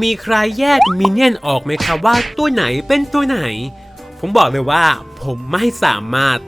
มีใครแยกมินเนี่ยนออกไหมครับว่าตัวไหนเป็นตัวไหน ผมบอกเลยว่าผมไม่สามารถ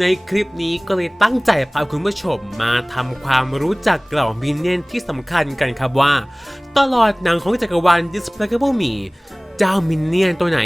ในคลิปนี้ก็เลยตั้งใจพาคุณผู้ชมมาทำความรู้จักเหล่ามินเนี่ยนที่สำคัญกันครับว่า ตลอดหนังของจักรวาล Despicable Me เจ้ามินเนี่ยนตัวไหน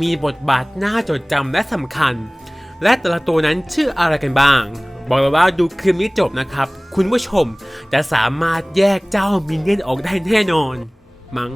มีบทบาทน่าจดจำและสำคัญ และแต่ละตัวนั้นชื่ออะไรกันบ้างบอกเลยว่าดูคลิปนี้จบนะครับ คุณผู้ชมจะสามารถแยกเจ้ามินเนี่ยนออกได้แน่นอน มั้ง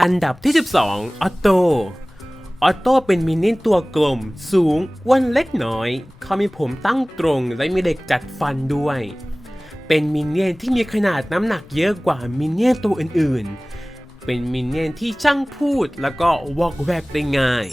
อันดับที่ 12 ออโต้ออโต้เป็นมินเนี่ยนตัวกลม สูงอ้วนเล็กน้อย เขามีผมตั้งตรง และมีเด็กจัดฟันด้วย เป็นมินเนี่ยนที่มีขนาดน้ำหนักเยอะกว่ามินเนี่ยนตัวอื่นๆ เป็นมินเนี่ยนที่ช่างพูดแล้วก็วอกแวกได้ง่าย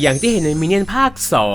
อย่างที่เห็นในมินเนี่ยนภาค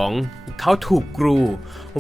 2 เขาถูกกรู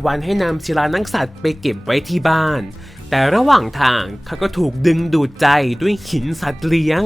วันให้นำศิลานักสัตว์ไปเก็บไว้ที่บ้าน แต่ระหว่างทางเขาก็ถูกดึงดูดใจด้วยหินสัตว์เลี้ยง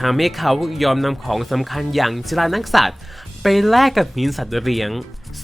ทำให้เขายอมนำของสำคัญอย่างศิลานักสัตว์ไปแลกกับหินสัตว์เลี้ยง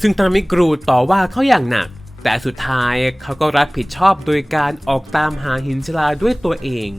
ซึ่งทำให้กรูต่อว่าเขาอย่างหนัก แต่สุดท้ายเขาก็รับผิดชอบโดยการออกตามหาหินศิลาด้วยตัวเอง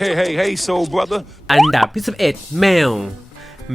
Hey, hey, hey, soul brother. อันดับที่11เมล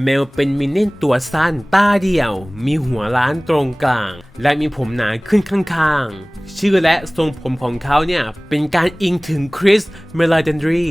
เมลเป็นมินเนี่ยนตัวสั้นตาเดียว มีหัวล้านตรงกลาง และมีผมหนาขึ้นข้างๆ ชื่อและทรงผมของเขาเนี่ย เป็นการอิงถึงคริสเมลาเดนดรี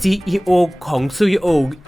CEO ของ Studio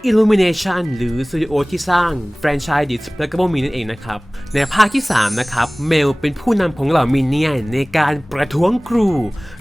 Illumination หรือ Studio ที่สร้างแฟรนไชส์ Despicable Me นั่นเองนะครับ ในภาคที่ 3 นะครับ เมลเป็นผู้นำของเหล่ามินเนี่ยนในการประท้วงครู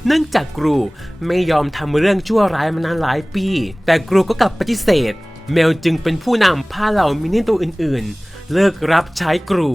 เนื่องจากครูไม่ยอมทำเรื่องชั่วร้ายมานานหลายปี แต่ครูก็กลับปฏิเสธ เมลจึงเป็นผู้นำพาเหล่ามินเนี่ยนตัวอื่นๆ เลิกรับใช้ครู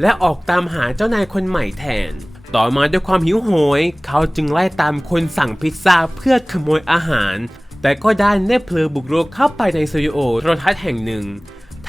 และออกตามหาเจ้านายคนใหม่แทน ต่อมาด้วยความหิวโหย เขาจึงไล่ตามคนสั่งพิซซ่าเพื่อขโมยอาหาร แต่ก็ได้ได้เพลิบุกรุกเข้าไปในสตูดิโอโทรทัศน์แห่งหนึ่ง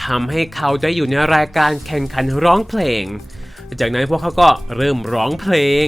ทำให้เขาได้อยู่ในรายการแข่งขันร้องเพลง จากนั้นพวกเขาก็เริ่มร้องเพลง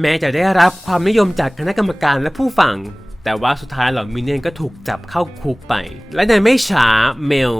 แม้จะได้รับความนิยมจากคณะกรรมการและผู้ฟัง แต่ว่าสุดท้ายเหล่ามินเนี่ยนก็ถูกจับเข้าคุกไป และในไม่ช้าเมล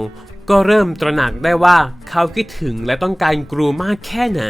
ก็เริ่มตระหนักได้ว่าเขาคิดถึงและต้องการกรูมากแค่ไหน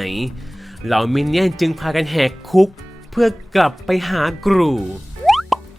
เหล่ามินเนี่ยนจึงพากันแหกคุก เพื่อกลับไปหากรู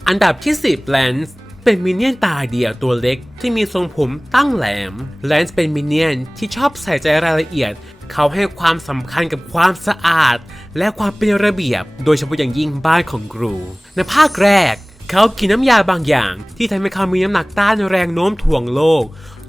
อันดับที่ 10แลนส์เป็นมินเนี่ยนตาเดียวตัวเล็กที่มีทรงผมตั้งแหลม แลนส์เป็นมินเนี่ยนที่ชอบใส่ใจรายละเอียด เขาให้ความสำคัญกับความสะอาด และความเป็นระเบียบ โดยเฉพาะอย่างยิ่งบ้านของครู ในภาคแรก เขากินน้ำยาบางอย่าง ที่ทำให้เขามีน้ำหนักต้านแรงโน้มถ่วงโลก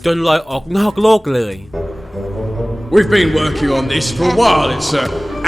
จนลอยออกนอกโลกเลย We've been working on this for a while. It's a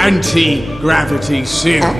anti-gravity serum.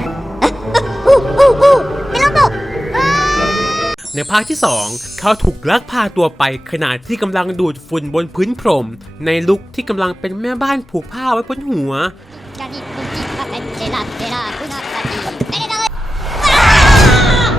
ในภาคที่ 2 เขาถูกลักพาตัวไปขณะที่กำลังดูดฝุ่นบนพื้นพรม ในลุคที่กำลังเป็นแม่บ้านผูกผ้าไว้บนหัว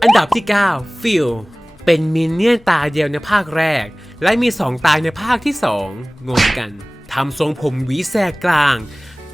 อันดับที่ 9 ฟิลเป็นมินเนี่ยนตาเดียวในภาคแรก และมี 2 ตาในภาคที่ 2 งงกันทำทรงผมหวีแสกกลาง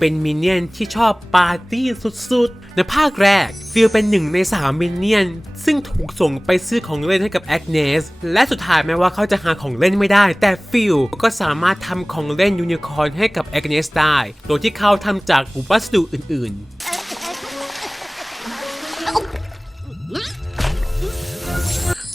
เป็นมินเนี่ยนที่ชอบปาร์ตี้สุดๆ ในภาคแรกฟิลเป็นหนึ่งใน3มินเนี่ยน ซึ่งถูกส่งไปซื้อของเล่นให้กับแอกเนส และสุดท้ายแม้ว่าเขาจะหาของเล่นไม่ได้ แต่ฟิลก็สามารถทำของเล่นยูนิคอร์นให้กับแอกเนสได้ โดยที่เขาทำจากวัสดุอื่นๆ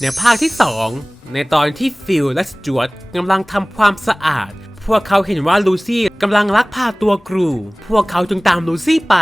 ในภาคที่ 2 ในตอนที่ฟิลและสจวตกำลังทำความสะอาด พวกเขาเห็นว่าลูซี่กำลังลักพาตัวครู พวกเขาจึงตามลูซี่ไป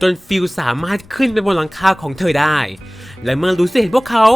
จนฟิลสามารถขึ้นไปบนหลังคาของเธอได้ และเมื่อลูซี่เห็นพวกเขา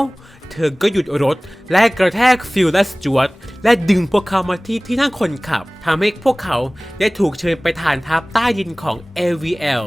เธอก็หยุดรถ และกระแทกฟิลและสจวตและดึงพวกเขามาที่ที่นั่งคนขับทำให้พวกเขาได้ถูกเชิญไปฐานทัพใต้ดินของ AVL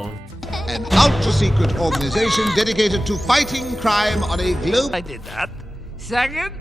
an ultra secret organization dedicated to fighting crime on a global I did that. Second,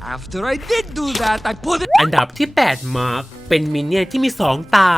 after I did do that, I put it. อันดับที่ 8 มาร์ค เป็นมินเนี่ยนที่มี 2 ตา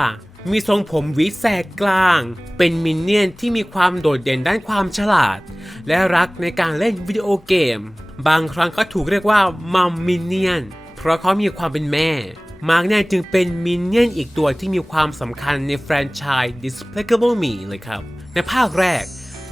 มีทรงผมหวีแสกกลาง เป็นมินเนี่ยนที่มีความโดดเด่นด้านความฉลาด และรักในการเล่นวิดีโอเกม บางครั้งก็ถูกเรียกว่ามัมมินเนี่ยน เพราะเขามีความเป็นแม่ มาร์กเนี่ยจึงเป็นมินเนี่ยนอีกตัวที่มีความสำคัญในแฟรนไชส์ Despicable Me เลยครับ ในภาคแรก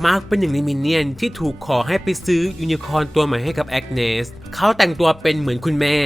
มาร์คเป็นหนึ่งในมินเนี่ยนที่ถูกขอให้ไปซื้อยูนิคอร์นตัวใหม่ให้กับแอกเนสเขาแต่งตัวเป็นเหมือนคุณแม่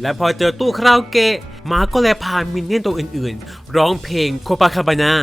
และพอเจอตู้คาราโอเกะมาร์คก็เลยพามินเนี่ยนตัวอื่นๆ ร้องเพลงโคปาคาบาน่า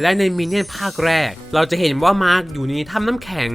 และในมินเนี่ยนภาคแรก เราจะเห็นว่ามาร์คอยู่ในถ้ำน้ำแข็ง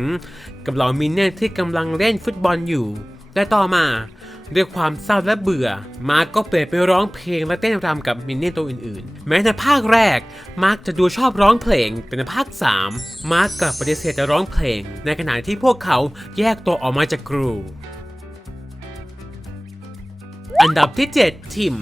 กับเหล่ามินเนี่ยนที่กำลังเล่นฟุตบอลอยู่แต่ต่อมา ด้วยความเศร้าและเบื่อ มาร์คก็เปลี่ยนไปร้องเพลงและเต้นรำกับมินเนี่ยนตัวอื่นๆ แม้ในภาคแรก มาร์คจะดูชอบร้องเพลง แต่ในภาค 3 มาร์คกลับปฏิเสธจะร้องเพลง ในขณะที่พวกเขาแยกตัวออกมาจากกรูอันดับที่ 7 ทิม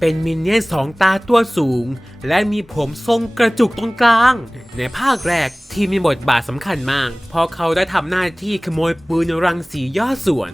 เป็นมินเนี่ยนสองตาตัวสูง และมีผมทรงกระจุกตรงกลาง ในภาคแรกทีมมีบทบาทสำคัญมาก เพราะเขาได้ทำหน้าที่ขโมยปืนรังสีย่อส่วน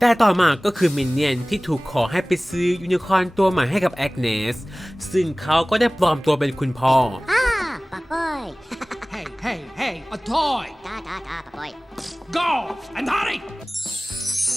แต่ต่อมาก็คือมินเนี่ยนที่ถูกขอให้ไปซื้อยูนิคอร์นตัวใหม่ให้กับแอกเนส ซึ่งเขาก็ได้ปลอมตัวเป็นคุณพ่อ Ah, Papoy. Hey, hey, hey, a toy! Da, da, da, Papoy. Go! And hurry!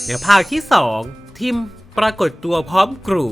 ในภาคที่ 2 ทิมปรากฏตัวพร้อมกรู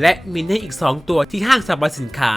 และมินเนี่ยนอีก 2 ตัวที่ห้างสรรพสินค้า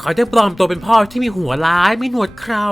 เขาได้ปลอมตัวเป็นพ่อที่มีหัวร้ายไม่หนวดเครา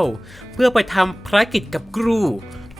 เพื่อไปทำภารกิจกับกรู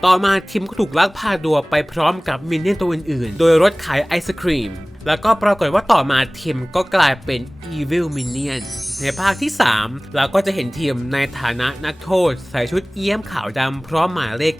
ต่อมาทิมก็ถูกลักพาตัวไปพร้อมกับมินเนี่ยนตัวอื่นๆ โดยรถขายไอศครีม แล้วก็ปรากฏว่าต่อมาทิมก็กลายเป็น Evil Minion ในภาคที่ 3 เราก็จะเห็นทีมในฐานะนักโทษ ใส่ชุดเอี้ยมขาวดำพร้อมหมายเลข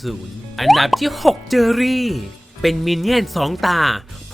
310 อันดับที่ 6 เจอรี่ เป็นมินเนี่ยนสองตา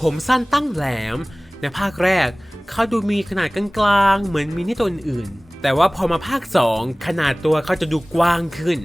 ผมสั้นตั้งแหลม ในภาคแรกเขาดูมีขนาดกลางๆเหมือนมินเนี่ยนตัวอื่นๆ แต่ว่าพอมาภาค 2 ขนาดตัวเขาจะดูกว้างขึ้น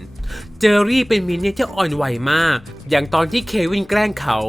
เจอรี่เป็นมินเนี่ยที่อ่อนไหวมาก อย่างตอนที่เควินแกล้งเขา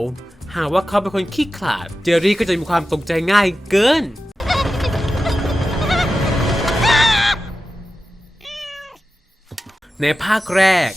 หากว่าเขาเป็นคนขี้ขลาด เจอรี่ก็จะมีความตกใจง่ายเกิน ในภาคแรก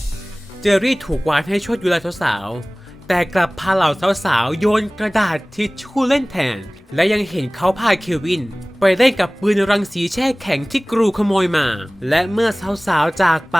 เจอรี่ถูกวานให้ช่วยดูแลสาวๆแต่กลับพาเหล่าสาวๆ โยนกระดาษทิชชู่เล่นแทน และยังเห็นเขาพาเควิน ไปเล่นกับปืนรังสีแช่แข็งที่กรูขโมยมา และเมื่อสาวๆจากไป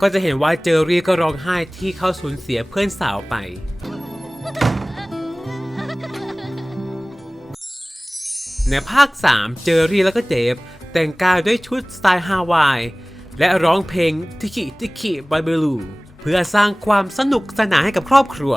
ก็จะเห็นว่าเจอรี่ก็ร้องไห้ที่เขาสูญเสียเพื่อนสาวไปในภาค 3 เจอรี่แล้วก็เจฟ แต่งกายด้วยชุดสไตล์ฮาวาย และร้องเพลงทิคิทิคิบายเบลูเพื่อสร้างความสนุกสนานให้กับครอบครัว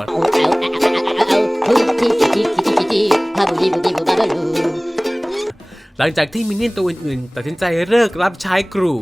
หลังจากที่มินเนี่ยนตัวอื่นๆ ตัดสินใจเลิกรับใช้กรู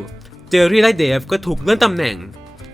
เจอรี่และเดฟก็ถูกเลื่อนตำแหน่ง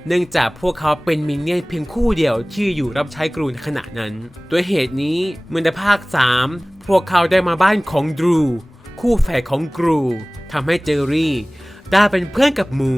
เนื่องจากพวกเขาเป็นมินเนี่ยนเพียงคู่เดียวที่อยู่รับใช้กรูในขณะนั้นด้วยเหตุนี้เมื่อในภาค 3 พวกเขาได้มาบ้านของดรู คู่แฝดของกรูทำให้เจอรี่ได้เป็นเพื่อนกับหมู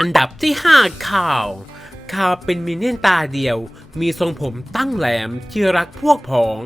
อันดับที่ 5 ข่าว ข่าวเป็นมินเนี่ยนตาเดียว มีทรงผมตั้งแหลมที่รักพวกพ้อง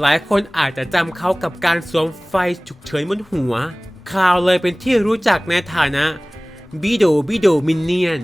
หลายคนอาจจะจำเขากับการสวมไฟฉุกเฉินบนหัวข่าวเลยเป็นที่รู้จักในฐานะบิโดบิโดมินเนียน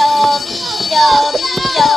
Bido, bido, bido,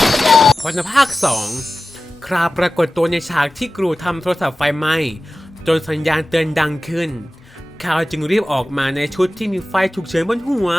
bido. พอในภาค 2 คราปรากฏตัวในฉากที่กรูทำโทรศัพท์ไฟไหม้จนสัญญาณเตือนดังขึ้น ข่าวจึงรีบออกมาในชุดที่มีไฟฉุกเฉินบนหัว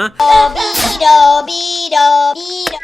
Bido, bido, bido.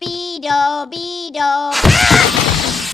Bido, bido.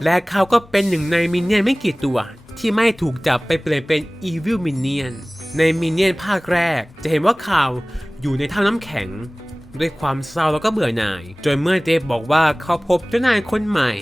และเขาก็เป็นหนึ่งในมินเนี่ยนไม่กี่ตัว ที่ไม่ถูกจับไปเปลี่ยนเป็น Evil Minion ในมินเนี่ยนภาคแรก จะเห็นว่าข่าวอยู่ในถ้ำน้ำแข็ง ด้วยความเศร้าแล้วก็เบื่อหน่าย จนเมื่อเดฟบอกว่าเขาพบเจ้านายคนใหม่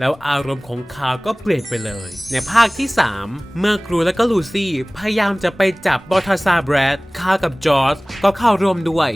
แล้วอารมณ์ของข่าวก็เปลี่ยนไปเลย ในภาคที่ 3 เมื่อกรูและก็ลูซี่พยายามจะไปจับบอทาซาแบรดคากับจอร์จก็เข้าร่วมด้วย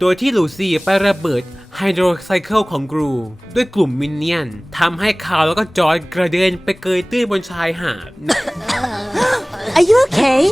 โดยที่ลูซี่ไประเบิดไฮโดรไซเคิลของกรู ด้วยกลุ่มมินเนี่ยนทำให้คาร์ลแล้วก็จอร์จกระเด็นไปเกยตื้นบนชายหาด Are you okay?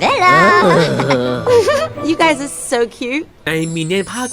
Bella. You guys are so cute. ในมินเนี่ยนภาค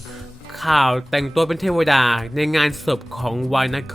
2 ข่าวแต่งตัวเป็นเทวดาในงานศพของวานาโค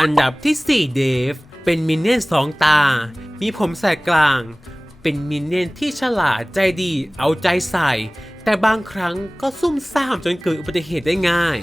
อันดับที่ 4 เดฟ เป็นมินเนี่ยนสองตา มีผมแสกกลาง เป็นมินเนี่ยนที่ฉลาดใจดีเอาใจใส่แแต่บางครั้งก็ซุ่มซ่ามจนเกิดอุบัติเหตุได้ง่าย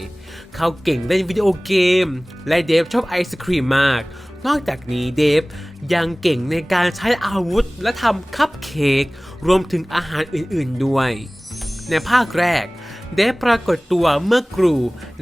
เขาเก่งเล่นวิดีโอเกม และเดฟชอบไอศครีมมาก นอกจากนี้เดฟ ยังเก่งในการใช้อาวุธและทำคัพเค้กรวมถึงอาหารอื่นๆด้วย ในภาคแรกเดฟปรากฏตัวเมื่อกรู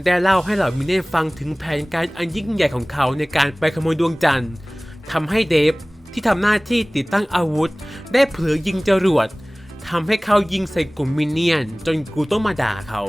ได้เล่าให้เหล่ามินเนี่ยนฟังถึงแผนการอันยิ่งใหญ่ของเขาในการไปขโมยดวงจันทร์ทำให้เดฟที่ทำหน้าที่ติดตั้งอาวุธ ได้เผลอยิงจรวดทำให้เขายิงใส่กลุ่มมินเนี่ยน จนกูต้องมาด่าเขา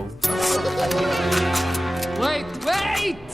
Wait, wait!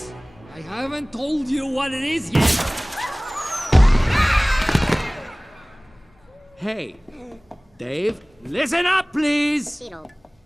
I haven't told you what it is yet. Hey, Dave, listen up, please.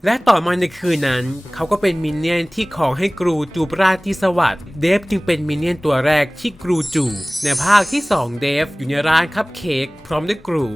และต่อมาในคืนนั้น เขาก็เป็นมินเนี่ยนที่ของให้กรูจูบราชที่สวัสด์เดฟจึงเป็นมินเนี่ยนตัวแรกที่กรูจู ในภาคที่ 2 เดฟอยู่ในร้านคัพเค้กพร้อมด้วยกรู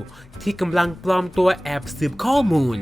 ที่กำลังปลอมตัวแอบสืบข้อมูล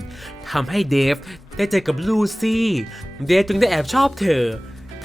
ทำให้เดฟได้เจอกับลูซี่ เดฟจึงได้แอบชอบเธอ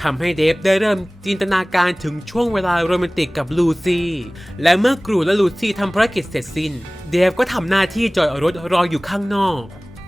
ทำให้เดฟได้เริ่มจินตนาการถึงช่วงเวลาโรแมนติกกับลูซี่และเมื่อกรูและลูซี่ทำภารกิจเสร็จสิ้น เดฟก็ทำหน้าที่จอดรถรออยู่ข้างนอก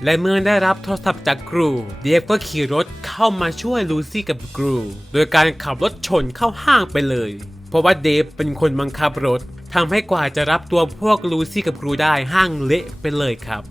และเมื่อได้รับโทรศัพท์จากกรู เดฟก็ขี่รถเข้ามาช่วยลูซี่กับกรู โดยการขับรถชนเข้าห้างไปเลย เพราะว่าเดฟเป็นคนบังคับรถทำให้กว่าจะรับตัวพวกลูซี่กับกรูได้ห้างเละไปเลยครับ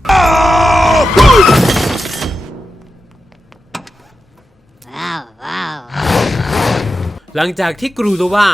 หลังจากที่กรูรู้ว่า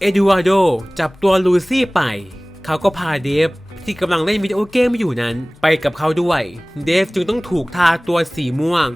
เอ็ดูวาร์โดจับตัวลูซี่ไป เขาก็พาเดฟที่กำลังเล่นวิดีโอเกมอยู่นั้น ไปกับเขาด้วย เดฟจึงต้องถูกทาตัวสีม่วง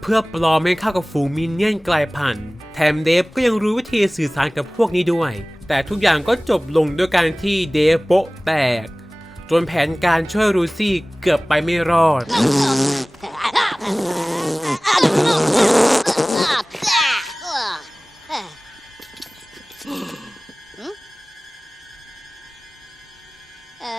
เพื่อปลอมให้เข้ากับฝูงมินเนี่ยนกลายพันธุ์แถมเดฟก็ยังรู้วิธีสื่อสารกับพวกนี้ด้วย แต่ทุกอย่างก็จบลงด้วยการที่เดฟโปะแตก จนแผนการช่วยลูซี่เกือบไปไม่รอด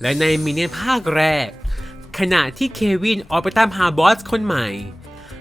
และในมินเนี่ยนภาคแรก ขณะที่เควินออกไปตามหาบอสคนใหม่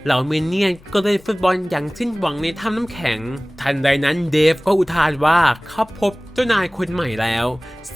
เหล่ามินเนี่ยนก็เล่นฟุตบอลอย่างสิ้นหวังในถ้ำน้ำแข็ง ทันใดนั้นเดฟก็อุทานว่าเขาพบเจ้านายคนใหม่แล้ว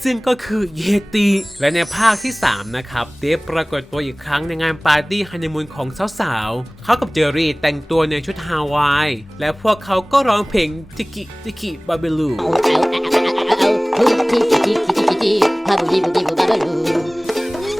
ซึ่งก็คือเยติและในภาคที่ 3 นะครับ เดฟปรากฏตัวอีกครั้งในงานปาร์ตี้ฮันนีมูนของสาวๆเขากับเจอรี่แต่งตัวในชุดฮาวาย และพวกเขาก็ร้องเพลงจิกิจิกิบาเบลู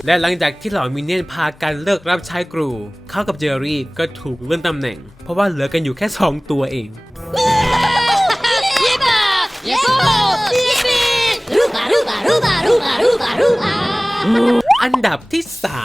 และหลังจากที่เหล่ามินเนี่ยนพากันเลิกรับใช้กรู เขากับเจอรี่ก็ถูกเลื่อนตำแหน่ง เพราะว่าเหลือกันอยู่แค่ 2 ตัวเองอันดับที่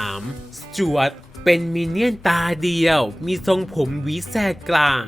3 สจวตเป็นมินเนี่ยนตาเดียว มีทรงผมหวีแสกกลาง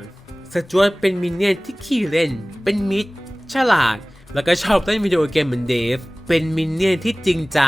สจวตเป็นมินเนี่ยนที่ขี้เล่น เป็นมิตรฉลาด แล้วก็ชอบเล่นวิดีโอเกมเหมือนเดฟ เป็นมินเนี่ยนที่จริงใจ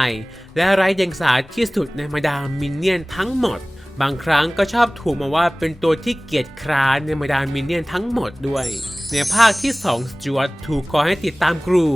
และไร้เดียงสาที่สุดในบรรดามินเนี่ยนทั้งหมด บางครั้งก็ชอบถูกมาว่าเป็นตัวที่เกียจคร้านในบรรดามินเนี่ยนทั้งหมดด้วย ในภาคที่ 2 สจวตถูกขอให้ติดตามกรู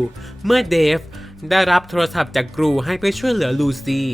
เมื่อเดฟได้รับโทรศัพท์จากกรูให้ไปช่วยเหลือลูซี่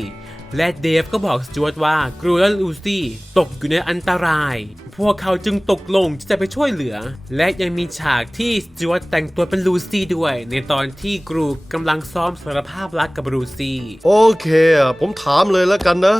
และเดฟก็บอกสจวตว่ากรูและลูซี่ตกอยู่ในอันตราย พวกเขาจึงตกลงที่จะไปช่วยเหลือ และยังมีฉากที่สจวตแต่งตัวเป็นลูซี่ด้วย ในตอนที่กรูกำลังซ้อมสารภาพรักกับลูซี่ โอเคอะผมถามเลยแล้วกันนะ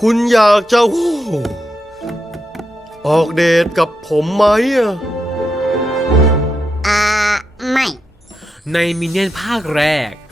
คุณอยากจะฮู้ออกเดทกับผมไหมอะ Uh, mine. ในมินเนี่ยนภาคแรกส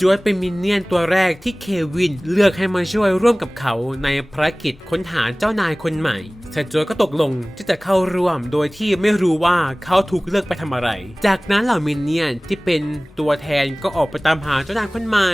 จวตเป็นมินเนี่ยนตัวแรกที่เควินเลือกให้มาช่วยร่วมกับเขาในภารกิจค้นหาเจ้านายคนใหม่สจวตก็ตกลงที่จะเข้าร่วมโดยที่ไม่รู้ว่าเขาถูกเลือกไปทำอะไร จากนั้นเหล่ามินเนี่ยนที่เป็นตัวแทนก็ออกไปตามหาเจ้านายคนใหม่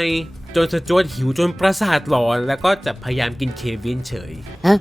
จนสจวตหิวจนประสาทหลอน แล้วก็จะพยายามกินเควินเฉย Huh?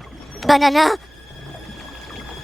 Banana?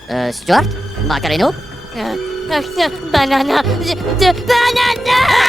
Uh, Stuart? Macareno? Uh, uh, banana. J- j- banana! จานั้น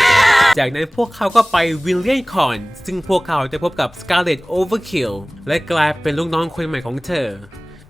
จากนั้นพวกเขาก็ไปวิลเลียนคอน ซึ่งพวกเขาได้พบกับ Scarlet Overkill และกลายเป็นลูกน้องคนใหม่ของเธอ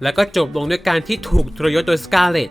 แล้วก็จบลงด้วยการที่ถูกทรยศโดย Scarlet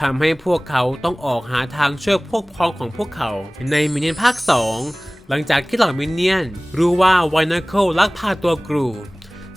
ทำให้พวกเขาต้องออกหาทางช่วยพวกพ้องของพวกเขา ในมินเนี่ยนภาค 2 หลังจากที่เหล่ามินเนี่ยน รู้ว่าวานาเคิลลักพาตัวกรู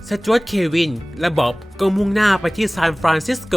สจวตเควิน และบ๊อบก็มุ่งหน้าไปที่ซานฟรานซิสโก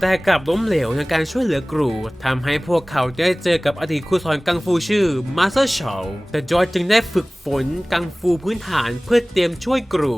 แต่กลับล้มเหลวในการช่วยเหลือกรูทำให้พวกเขาได้เจอกับอดีตครูสอนกังฟูชื่อมาสเตอร์ชอลแต่จอร์จจึงได้ฝึกฝนกังฟูพื้นฐานเพื่อเตรียมช่วยกรู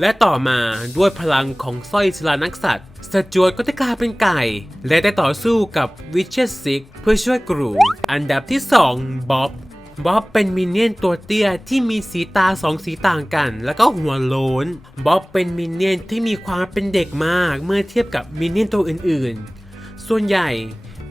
และต่อมาด้วยพลังของสร้อยศิลานักสัตว์สจวตก็ได้กลายเป็นไก่ และได้ต่อสู้กับวิเชสซิกเพื่อช่วยกรู อันดับที่ 2บ๊อบ บ๊อบเป็นมินเนี่ยนตัวเตี้ยที่มีสีตาสองสีต่างกัน แล้วก็หัวโล้นบ๊อบเป็นมินเนี่ยนที่มีความเป็นเด็กมากเมื่อเทียบกับมินเนี่ยนตัวอื่นๆ ส่วนใหญ่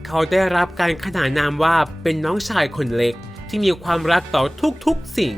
เขาได้รับการขนานนามว่าเป็นน้องชายคนเล็กที่มีความรักต่อทุกๆสิ่ง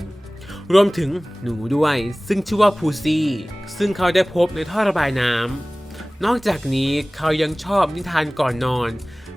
รวมถึงหนูด้วย ซึ่งชื่อว่าพูซี่ ซึ่งเขาได้พบในท่อระบายน้ำนอกจากนี้เขายังชอบนิทานก่อนนอน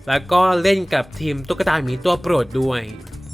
แล้วก็เล่นกับทีมตุ๊กตาหมีตัวโปรดด้วย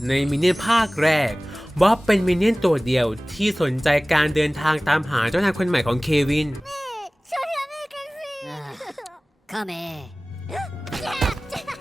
ในมินเนี่ยนภาคแรกบ๊อบเป็นมินเนี่ยนตัวเดียวที่สนใจการเดินทางตามหาเจ้านายคนใหม่ของเควิน Come here.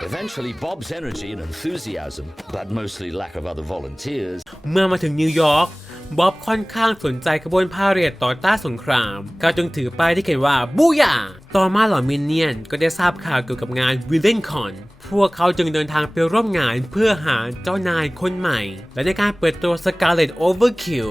Eventually, Bob's energy and enthusiasm, but mostly lack of other volunteers, เมื่อมาถึงนิวยอร์ก บ๊อบค่อนข้างสนใจขบวนพาเหรดต่อต้านสงครามเขาจึงถือป้ายที่เขียนว่าบูยาต่อมาเหล่ามินเนี่ยนก็ได้ทราบข่าวเกี่ยวกับงานวิลเลนคอนพวกเขาจึงเดินทางไปร่วมงานเพื่อหาเจ้านายคนใหม่ และในการเปิดตัว Scarlet Overkill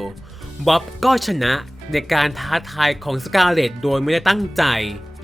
บ๊อบก็ชนะในการท้าทายของ Scarlet โดยไม่ได้ตั้งใจ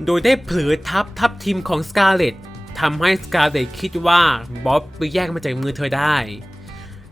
โดยได้เผลอทับทับทีมของ Scarlet ทำให้ Scarlet คิดว่าบ๊อบไปแยกมาจากมือเธอได้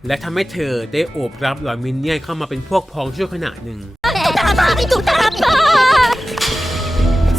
และทำให้เธอได้โอบรับเหล่ามินเนี่ยนเข้ามาเป็นพวกพ้องชั่วขณะหนึ่ง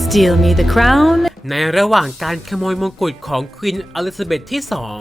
Steal me the crown. ในระหว่างการขโมยมงกุฎของควีนอลิซาเบธที่สอง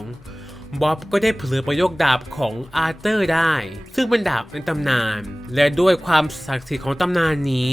บ๊อบก็ได้เผลอประโยคดาบของอาร์เตอร์ได้ ซึ่งเป็นดาบในตำนาน และด้วยความศักดิ์สิทธิ์ของตำนานนี้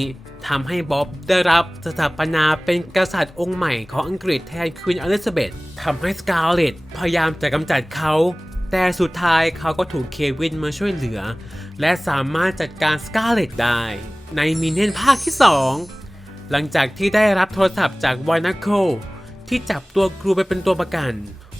ทำให้บ๊อบได้รับสถาปนาเป็นกษัตริย์องค์ใหม่ของอังกฤษแทนควีนอลิซาเบธทำให้สกาเลตพยายามจะกำจัดเขา แต่สุดท้ายเขาก็ถูกเควินมาช่วยเหลือ และสามารถจัดการสกาเลตได้ ในมินเนี่ยนภาคที่ 2 หลังจากที่ได้รับโทรศัพท์จากวายนัคโคที่จับตัวครูไปเป็นตัวประกัน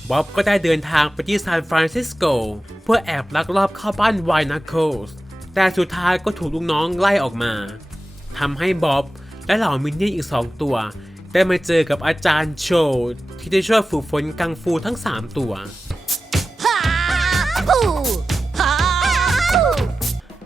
บ๊อบก็ได้เดินทางไปที่ซานฟรานซิสโกเพื่อแอบลักลอบเข้าบ้านวายนัคโคแต่สุดท้ายก็ถูกลูกน้องไล่ออกมาทำให้บ๊อบและเหล่ามินเนี่ยนอีก 2 ตัว ได้มาเจอกับอาจารย์โชว์ที่ได้ช่วยฝึกฝนกังฟูทั้ง 3 ตัว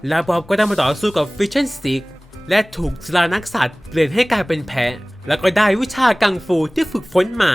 และบ๊อบก็ได้มาต่อสู้กับฟิชเชนสติกและถูกศิลานักสัตว์เปลี่ยนให้กลายเป็นแพะ แล้วก็ได้วิชากังฟูที่ฝึกฝนมา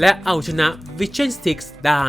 และเอาชนะวิชเชนสติกได้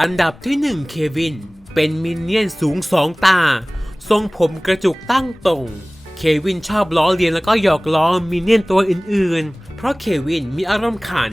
อันดับที่1เควิน เป็นมินเนี่ยนสูง2ตา ทรงผมกระจุกตั้งตรง เควินชอบล้อเลียนแล้วก็หยอกล้อมินเนี่ยนตัวอื่นๆ เพราะเควินมีอารมณ์ขัน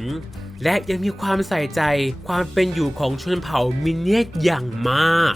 และยังมีความใส่ใจความเป็นอยู่ของชนเผ่ามินเนี่ยนอย่างมาก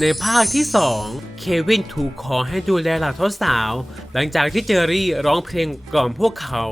ในภาคที่ 2 เควินถูกขอให้ดูแลหล่าทศสาว หลังจากที่เจอรี่ร้องเพลงกล่อมพวกเขา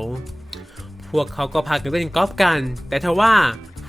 พวกเขาก็พากันเล่นกอล์ฟกัน แต่ทว่า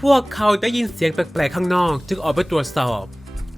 พวกเขาได้ยินเสียงแปลกๆข้างนอก จึงออกไปตรวจสอบ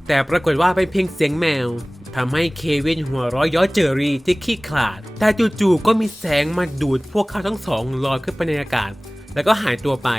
แต่ปรากฏว่าเป็นเพียงเสียงแมวทำให้เควินหัวร้อยย้อเจอรี่ที่ขี้ขลาด แต่จู่ๆก็มีแสงมาดูดพวกเขาทั้งสองลอยขึ้นไปในอากาศ แล้วก็หายตัวไป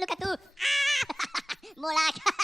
Look at you. Molak.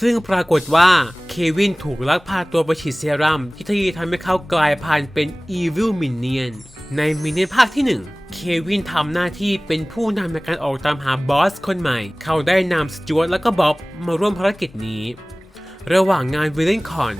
ซึ่งปรากฏว่าเควินถูกลักพาตัวไปฉีดเซรั่มที่ที่ทำให้เขากลายพันธุ์เป็น Evil Minion ในมินเนี่ยนภาคที่ 1 เควินทำหน้าที่เป็นผู้นำในการออกตามหาบอสคนใหม่ เขาได้นำสจวตและก็บ๊อบมาร่วมภารกิจนี้ ระหว่างงานวิลเลนคอน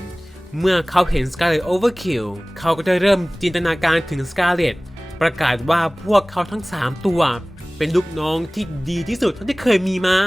เมื่อเขาเห็น Scarlet Overkill เขาก็ได้เริ่มจินตนาการถึง Scarlet ประกาศว่าพวกเขาทั้ง 3 ตัว เป็นลูกน้องที่ดีที่สุดเท่าที่เคยมีมา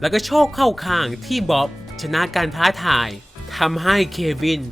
แล้วก็โชคเข้าข้างที่บ๊อบ ชนะการท้าทายทำให้เควิน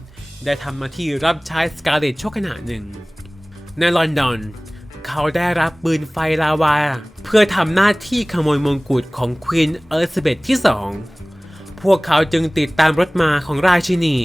ได้ทำหน้าที่รับใช้ Scarlet ชั่วขณะหนึ่ง ในลอนดอน เขาได้รับปืนไฟลาวา เพื่อทำหน้าที่ขโมยมงกุฎของควีนเอลิซาเบธที่2พวกเขาจึงติดตามรถมาของราชินี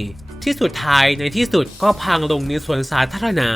ที่สุดท้ายในที่สุดก็พังลงในสวนสาธารณะ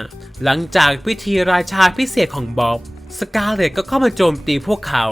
หลังจากพิธีราชาพิเศษของบ๊อบสกาเลตก็เข้ามาโจมตีพวกเขา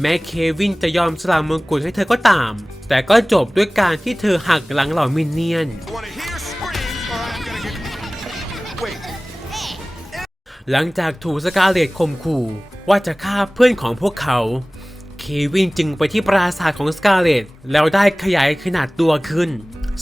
แม้เควินจะยอมสละมงกุฎให้เธอก็ตาม แต่ก็จบด้วยการที่เธอหักหลังเหล่ามินเนี่ยน Want to hear screams or I'm gonna get... Wait. หลังจากถูกสกาเลตข่มขู่ว่าจะฆ่าเพื่อนของพวกเขาเคเควินจึงไปที่ปราสาทของสกาเลตแล้วได้ขยายขนาดตัวขึ้น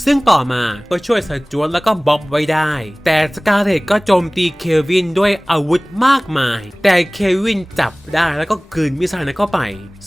ซึ่งต่อมาก็ช่วยสจวตแล้วก็บ๊อบไว้ได้ แต่สกาเลตก็โจมตีเควินด้วยอาวุธมากมาย แต่เควินจับได้แล้วก็กลืนมิสไซล์นั้นเข้าไป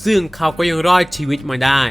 ซึ่งเขาก็ยังรอดชีวิตมาได้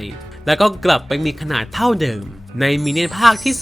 แล้วก็กลับไปมีขนาดเท่าเดิม ในมินเนี่ยนภาคที่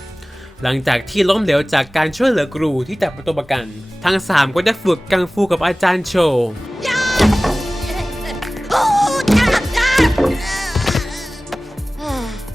2หลังจากที่ล้มเหลวจากการช่วยเหลือกรูที่จับเป็นตัวประกัน ทั้ง 3 ก็ได้ฝึกกังฟูกับอาจารย์โชว์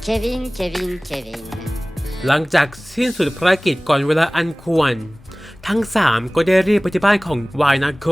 เควิน เควิน เควิน หลังจากสิ้นสุดภารกิจก่อนเวลาอันควร ทั้ง 3 ก็ได้รีบไปที่บ้านของวายนาโค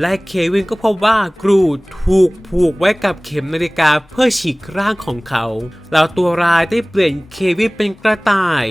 และเควินก็พบว่ากรูถูกผูกไว้กับเข็มนาฬิกาเพื่อฉีกร่างของเขา แล้วตัวร้ายได้เปลี่ยนเควินเป็นกระต่าย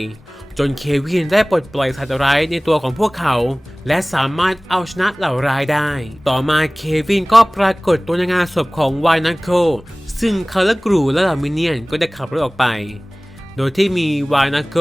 จนเควินได้ปลดปล่อยสัตว์ร้ายในตัวของพวกเขา และสามารถเอาชนะเหล่าร้ายได้ ต่อมาเควินก็ปรากฏตัวในงานศพของวายนาโค ซึ่งเขาและกรูและเหล่ามินเนี่ยนก็ได้ขับรถออกไป โดยที่มีวายนาโก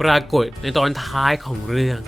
ปรากฏในตอนท้ายของเรื่อง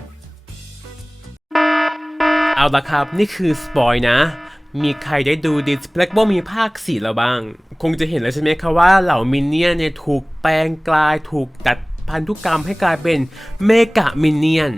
เอาละครับ นี่คือสปอยนะ มีใครได้ดูดิสเพล็กโบมีภาค 4 แล้วบ้าง คงจะเห็นแล้วใช่ไหมครับว่าเหล่ามินเนี่ยนเนี่ยถูกแปลงกลายถูกดัดพันธุกรรมให้กลายเป็นเมกะมินเนี่ยน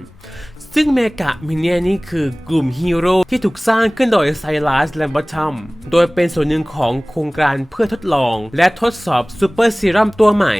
ซึ่งเมกะมินเนี่ยนนี่คือกลุ่มฮีโร่ที่ถูกสร้างขึ้นโดยไซรัสแลมบอท o มโดยเป็นส่วนหนึ่งของโครงการเพื่อทดลอง และทดสอบซูเปอร์ซีรัมตัวใหม่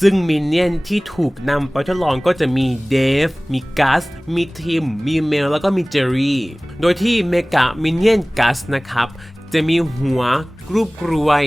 ซึ่งมินเนี่ยนที่ถูกนำไปทดลองก็จะมีเดฟ มีกัส มีทิม มีเมล แล้วก็มีเจอรี่ โดยที่เมกะมินเนี่ยนกัสนะครับ จะมีหัวกรูปกรวย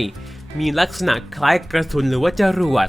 มีลักษณะคล้ายกระสุนหรือว่าจรวด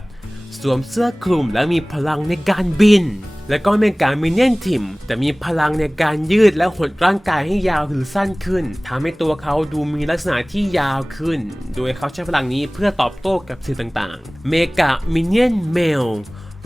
สวมเสื้อคลุมและมีพลังในการบิน และก็เป็นการมินเนี่ยนทิม แต่มีพลังในการยืดและหดร่างกายให้ยาวหรือสั้นขึ้นทำให้ตัวเขาดูมีลักษณะที่ยาวขึ้น โดยเขาใช้พลังนี้เพื่อตอบโต้กับสิ่งต่างๆ เมกะมินเนี่ยนเมล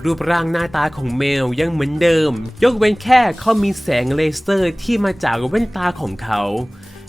รูปร่างหน้าตาของเมลยังเหมือนเดิม ยกเว้นแค่เขามีแสงเลเซอร์ที่มาจากแว่นตาของเขา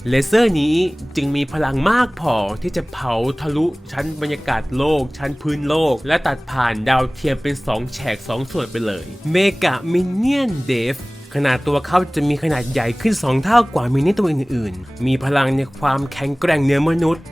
เลเซอร์นี้จึงมีพลังมากพอที่จะเผาทะลุชั้นบรรยากาศโลก ชั้นพื้นโลก และตัดผ่านดาวเทียมเป็น 2 แฉก 2 ส่วนไปเลย เมกะมินเนียนเดฟขนาดตัวเขาจะมีขนาดใหญ่ขึ้น 2 เท่ากว่ามินเนี่ยนตัวอื่นๆ มีพลังในความแข็งแกร่งเหนือมนุษย์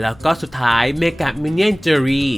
แล้วก็สุดท้ายเมกะมินเนียนเจอรี่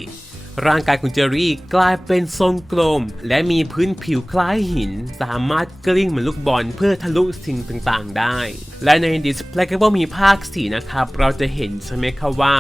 ร่างกายของเจอรี่กลายเป็นทรงกลม และมีพื้นผิวคล้ายหิน สามารถกลิ้งเหมือนลูกบอลเพื่อทะลุสิ่งต่างๆ ได้ และใน Displacable มีภาค 4 นะครับ เราจะเห็นใช่ไหมครับว่า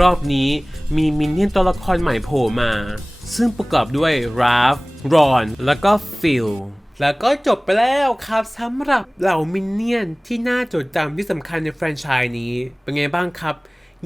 รอบนี้มีมินเนี่ยนตัวละครใหม่โผล่มา ซึ่งประกอบด้วยราฟรอน แล้วก็ฟิลแล้วก็จบไปแล้วครับสำหรับเหล่ามินเนี่ยนที่น่าจดจำที่สำคัญในแฟรนไชส์นี้ เป็นไงบ้างครับ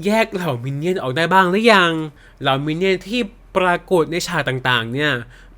แยกเหล่ามินเนี่ยนออกได้บ้างหรือยัง เหล่ามินเนี่ยนที่ปรากฏในฉากต่างๆ เนี่ย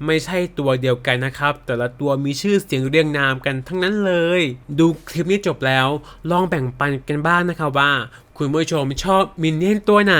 ไม่ใช่ตัวเดียวกันนะครับ แต่ละตัวมีชื่อเสียงเรียงนามกันทั้งนั้นเลย ดูคลิปนี้จบแล้ว ลองแบ่งปันกันบ้างนะครับว่า คุณผู้ชมชอบมินเนี่ยนตัวไหน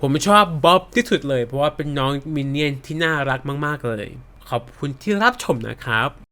ผมชอบบ๊อบที่สุดเลย เพราะว่าเป็นน้องมินเนี่ยนที่น่ารักมากๆเลย ขอบคุณที่รับชมนะครับ